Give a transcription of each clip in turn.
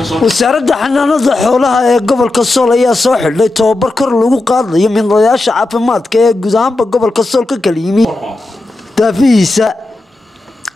wasaaradda xanaanada xoolaha ee gobolka sool ayaa soo xidhay tobabar kor lagu qaadayo midlayaasha caafimaadka ee guud ahaanba gobolka sool ka kala yimi. Daafihiisa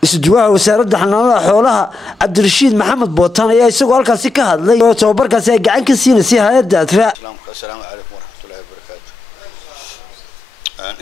isduwaha wasaaradda xanaanada xoolaha cabdirashiid maxamed bootaan ayaa isagoo halkaasi ka hadlay tobabarkaasi ay gacan ka siinaysay hay'adda wabarakaatu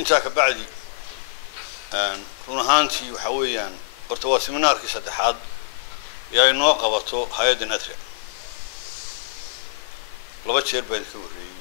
intaa ka bacdi run ahaantii waxaa weeyaan horta waa seminaarkii saddexaad ee ay noo qabato hay'adda nadra laba jeer baan ka horreeyey.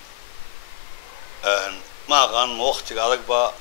Ma aqaan ma waktiga adagba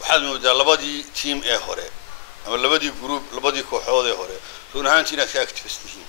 waxaad moodaa labadii tiam ee hore ama labadii group labadii kooxood ee hore. Run ahaantii inaad ka activist yihiin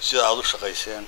sida aada u shaqayseen.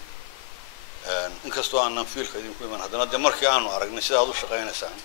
Inkastoo aanan fiilka idinku iman haddana dee markii aanu aragnay sida aad u shaqaynaysaan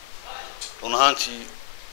run ahaantii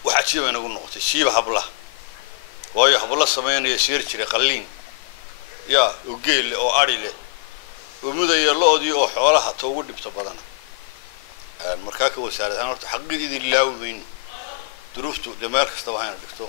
wax cajiiba inagu noqotay. Siiba habla. Waayo habla samaynaya seer jiray qalliin. Ya oo geel leh oo ari leh mudaya lo-dii oo xoolaha ta ugu dhibto badana. Markaa ka wasaarad horta xaqiid idin laawi duruuftu dee meel kastaba hayna dhigto.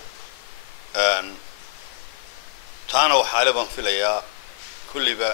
Taana waxaale baan filayaa. Kulliba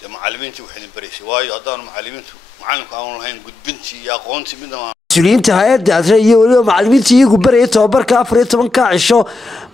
dee macallimiintii wax idin baraysay waayo haddaanu macallimiintu macallimku aanu lahayn gudbintii iyo aqoontii midna mas'uuliyiinta hay'adda adre iyo weliba macallimiinta iyagu barayay tobabarka afar iyo tobanka cisho.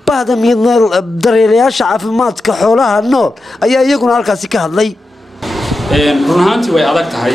Bahda midneel dareelayaasha caafimaadka xoolaha nool ayaa iyaguna halkaasi ka hadlay run ahaantii way adag tahay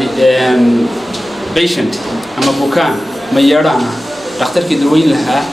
patient ama bukaan ma yeedhaana dhakhtarkii daweyn lahaa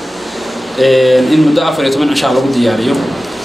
in muddo afar iyo toban cishaa lagu diyaariyo.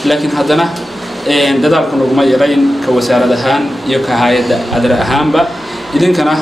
Laakiin haddana dadaalku naguma yarayn ka wasaarad ahaan iyo ka hay'adda adre ahaanba. Idinkana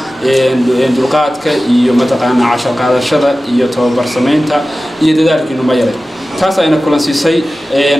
dulqaadka iyo mataqaanaa cashar qaadashada iyo tababar samaynta iyo dadaalkiinu ma yaray taas ayna kulansiisay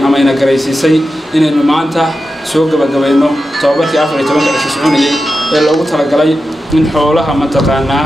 ama ayna garaysiisay inaynu maanta soo gabagabayno tababarkii afar iyo tobanka cisho soconayay ee loogu talagalay in xoolaha mataqaanaa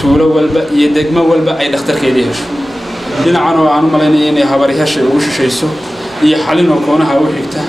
tuulo walba iyo degmo walba ay dhakhtarkeedii hesho. Dhinacan oo aan u malaynaya inay habaryashay ugu shishayso iyo xalin oo koonaha u xigta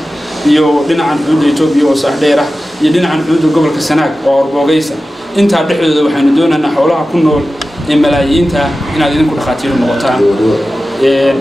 iyo dhinacan xuudda etoobiya oo saaxdheer ah iyo dhinacan xuudda gobolka sanaag oo orboogaysa intaa dhexdooda waxaynu doonaynaa xoolaha ku nool ee malaayiinta inaad idinku dhakhaatiiru noqotaan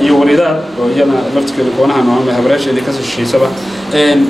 iyo waridaad oo iyana laftirkeeda koonaha nooma habareesheedii ka shishaysaba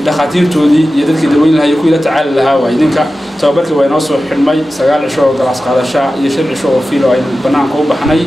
dhakhaatiirtoodii iyo dadkii daweyn lahaa iyo kuwii la tacaali lahaa waa idinka. Tababarkii waa inoo soo xidhmay sagaal cisho oo galaas qaadashaa iyo shan cisho oo fiil oo aynu bannaanka u baxnay.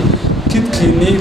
Kidkiinnii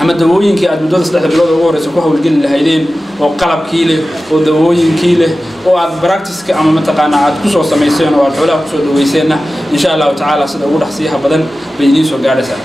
ama dawooyinkii aad muddada saddexda bilood ugu horreysa ku hawlgeli lahaydeen oo qalabkii leh oo dawooyinkii leh oo aad baractiska ama mataqaanaa aad ku soo samayseen oo aad xoolaha ku soo dhaweyseenna insha allahu tacaala sida ugu dhaqsiyaha badan bay idiin soo gaadhaysaa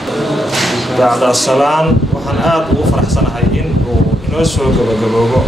waxaan aad ugu faraxsanahay in uu inoo soo gabagaboobo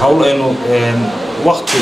hawl aynu wakti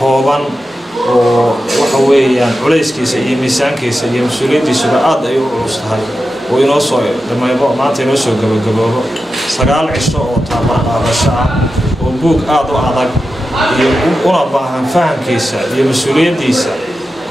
kooban oo waxa weeyaan culayskiisa iyo miisaankiisa iyo mas'uuliyaddiisuba aad ay u culus tahay oo inoo soo dhamaybo maanta inoo soo gabagaboobo. Sagaal cisho oo taamar qaadasho ah oo buug aad u adag iyo una baahan fahamkiisa iyo mas'uuliyaddiisa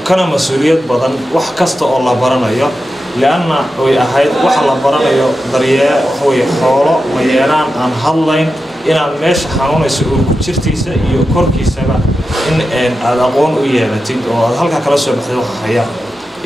kana mas'uuliyad badan wax kasta oo la baranayo lianna way ahayd waxa la baranayo daryee waxaweye xoolo mayeelaan aan hadlayn inaad meesha xanuunayso urku jirtiisa iyo korkiisaba in aad aqoon u yeelatid oo aad halkaa kala soo baxday waxa haya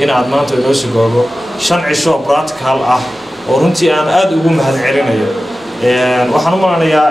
inaad maanta inoo sugoobo shan cisho practical ah oo runtii aan aad ugu mahad celinayo. Waxaan u malanayaa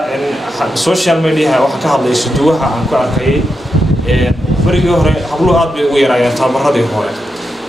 social mediaha waxaa ka hadlay suduwaha aan ku arkayay. Berigii hore habluhu aad bay ugu yaraayeen tababaradii hore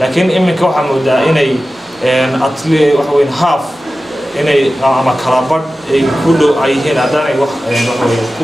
laakiin iminka waxaa moodaa inay atli waxa weyn half inay ama kala badh ay ku dhow ay yihiin haddaanay wax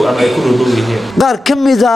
ama ay ku dhowdhow yihiin. Qaar ka mida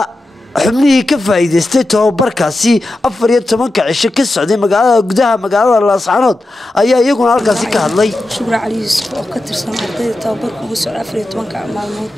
xubnihii ka faa'iidaystay tobabarkaasi afar iyo tobanka cisho ka socday magaalada gudaha magaalada laascaanood ayaa iyaguna halkaasi ka hadlay. Shukra cali yuusuf oo ka tirsan ardayda tababarka ugu socda afar iyo tobanka maalmood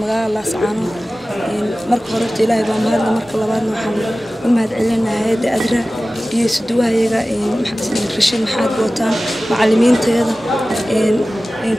magaalada laascaanood marka hore horta ilaahay baa mahadle marka labaadna waxaan u mahad celinaynaa hay'adda adra iyo suduwahayaga rashiid maxaad bootaan macallimiinteeda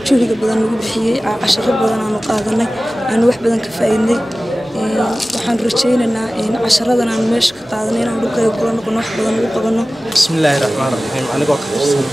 juhdiga badan lagu bixiyey casharo badan aanu qaadanay aanu wax badan ka faa'iidnay waxaan rajaynaynaa casharadan aanu meesha ka qaadanay inaan dhulkayga kula noqono wax badan ugu qabanno bismillaahi raxmaan raxiim anigoo ka tirsan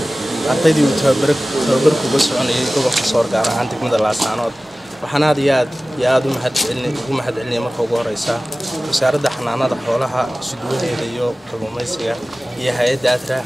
ardaydii uu tababarku uga soconayay gobolka soor gaar ahaan degmada laascaanood waxaan aad iyo aad iyo aad ugu mahad celinaya marka ugu horeysa. Wasaaradda xanaanada xoolaha suduwaheeda iyo kalluumaysiga iyo hay'adda adra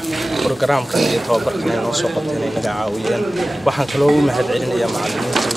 brogaraamkan iyo tababarkan ay noo soo qabteen ay naga caawiyeen waxaan kaloo u mahad celinayaa macallimiintu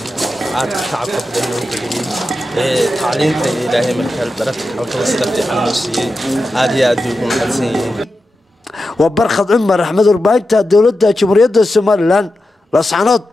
aadka tacabka badan loo geliyey tacliinta iyo ilaahay markaa baradka halkaba sida fiican noo siiyey aad iyo aad bay ugu mahadsan yihiin. Waa barkhad cumar axmed warbaahinta dowladda jamhuuriyadda somalilan lascanood